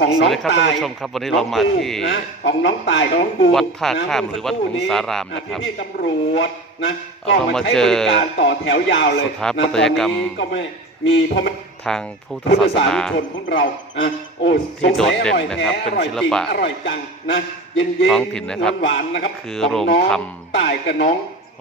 ของสน้วัอสงดีครับตาท่านยผู้ชมครับวันนี้เรามาที่น้องปูนะของน้องตายของน้องปูวัดท่าข้ามนะหรือวัดหงสารามนะครับพี่ๆตำรวจนะก็เรามามาใช้เจอบริการต่อแถวยาวเลยสถาปันะตยกรรมตอนนี้ก็ไม่มีพ่อแม่ทางพุทธพุทธศาสศาสนานิกชนของเราอะโอ้ที่สงสัยโดดเด่นออยนะครับแท้เป็นอร่อยศิลจริงปะอร่อยจังนะเย็นๆท้องถิ่นนะครับหวานๆนะครับคือของโรงน้ธรรมตายกับน้อง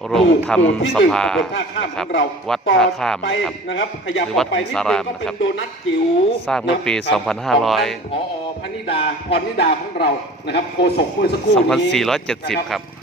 โรงธรรมหมู่ที่สภาหนึ่งตำบลท่าข้ามนะครับของเราวัดท่าข้ามต่อไปนะครับนะครับขยับหรือวัดออกไปหงสารามนิดนึงก็เป็นะครับนโดนัทจิ๋วสร้างเมื่อปีนะครับ2500ของท่านผอพนิดาพรนิดาของเรานะครับโฆษกเมื่อสักครู่นี้2470 ครับอ่า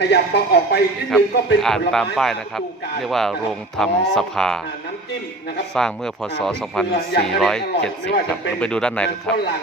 ขยับออกไปอีกนิดครับนึงก็เป็นอ่านผลไม้ตามป้ายนะครับฤดูกลเรียกว่าโรงธรรมสภาอ่น้ำจิ้มนะครับสร้างเมื่อพศ 2470 ครับเราไปดูด้านในกันครับฝรั่ง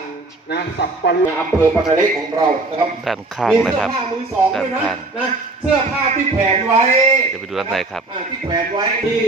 นะสับปะรดอำเภอปะทะเลของเรานะครับด้านข้างมีนะเสื้คอรับผ้ามือสองด้วยด้านนะข้างนะเสื้อผ้าที่แขวนไว้เดี๋ยวไปดูด้านในครับอ่าที่แขวนไว้ที่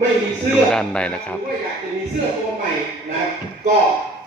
ไม่มีเสื้อดูด้านในนะครับหอว่าอยากจะมีเสื้อตัวใหม่นะครับก็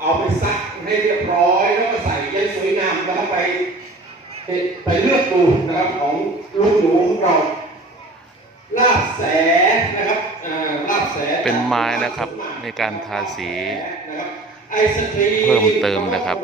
เอาไปซักให้เรียบร้อยแล้วก็ใส่ให้สวยงามนะครับไป ไปไปเลือกดูนะครับของลูกหนูของเราลาบแสนะครับอ่าลาบแสเป็นไม้นะครับในการทาสีนะครับไอศกรีเพิ่มเติมนะครับ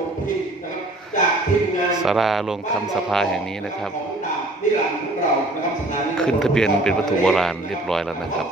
จากทีมงานศาลาโรงธรรมสภาแห่งนี้นะครับของดาบนิรันดร์ของเรานะครับสถานีขึ้นทะเบียนเป็นวัตถุโบราณเรียบร้อยแล้วนะครับ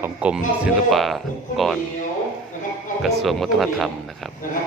ของกรมศิลปากรกระทรวงวัฒนธรรมนะครับนะครับ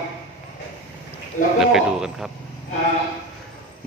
เดี๋ยวไปดูกันครับอ่า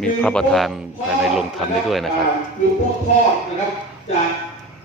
มีพระประธานภายในโรงธรรมนี้ด้วยนะครับหรือพวกทอดนะครับจาก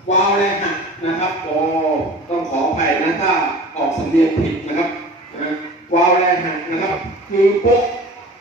วาวแรงหักนะครับโอ้ต้องขออภัยนะถ้าออกสำเนียงผิดนะครับนะวาวแรงหักนะครับ คือพวก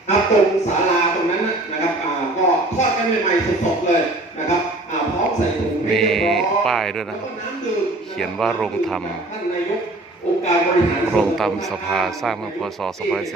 อาตรงศาลาตรงนั้นนะนะครับอ่าก็ทอดกันใหม่ๆสดๆเลยนะครับอ่าพร้อมใส่ถุงให้เรียบร้อมีป้ายด้วยนะครับแล้ก็ำดื่มเขียนว่าโรงธรรมท่านนายกองค์การบริหารส่วนโรงธรรมสภาสร้างเมื่อพศ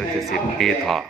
2570 ปีเถาะ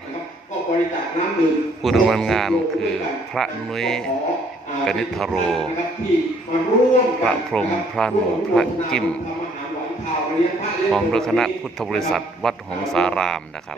ก็บริจาคน้ำดื่มผู้ดำเนินงานคือพระนุ้ยกนิษฐโร พระพรหมพระหนูพระกิ้มพร้อมด้วยคณะพุทธบริษัทวัดหงสารามนะครับ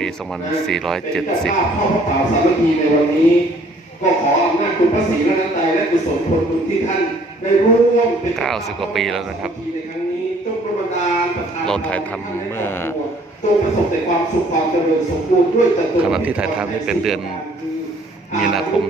ปี 2470เข้าพบป่าสามัคคีในวันนี้ก็ขออำนาจคุณพระศรีรัตนตรัยและกุศลผลบุญที่ท่านได้ร่วมเป็น90กว่าปีแล้วนะครับในครั้งนี้จงประดาลประทนเราถ่ายทำเมื่อ จงประสบแต่ความสุขความเจริญสมบูรณ์ด้วยจตุรขณะที่ถ่ายทำนี่เป็นเดือนมีนาคม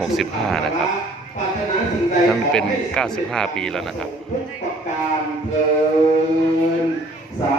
2565 นะครับปรารถนาสิ่งใดนั่นเป็นขอให้สำร็จ95 ปีแล้วนะครับทุกประการเทินสา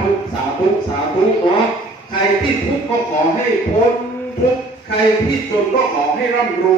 ธุสาธุสาธุเนาะใครที่ทุกข์ก็ขอให้พ้นทุกข์ใครที่จนก็ขอให้ร่ำร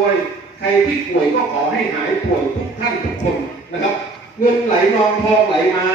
วย ใครที่ป่วยก็ขอให้หายป่วยทุกท่านทุกคนนะครับ เงินไหลนองทองไหลมา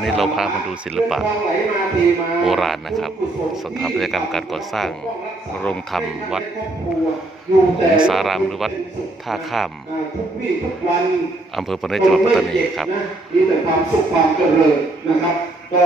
วันนี้เราพามาดูศิลปะเงินทองไหลมาเทมาโบราณนะครับสถาปัตยกรรมการก่อสร้างโรงธรรมวัดหงสารามหรือวัดท่าข้ามอ่าทุกวี่ทุกวันอำเภอปะเนจังหวัดปัตตานีครับมีแต่ความสุขความเจริญนะครับ ก็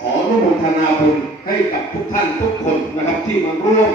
ขออนุโมทนาบุญให้กับทุกท่านทุกคนนะครับที่มาร่วม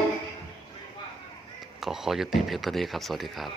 ก็ขอยุติเพียงเท่านี้ครับ สวัสดีครับ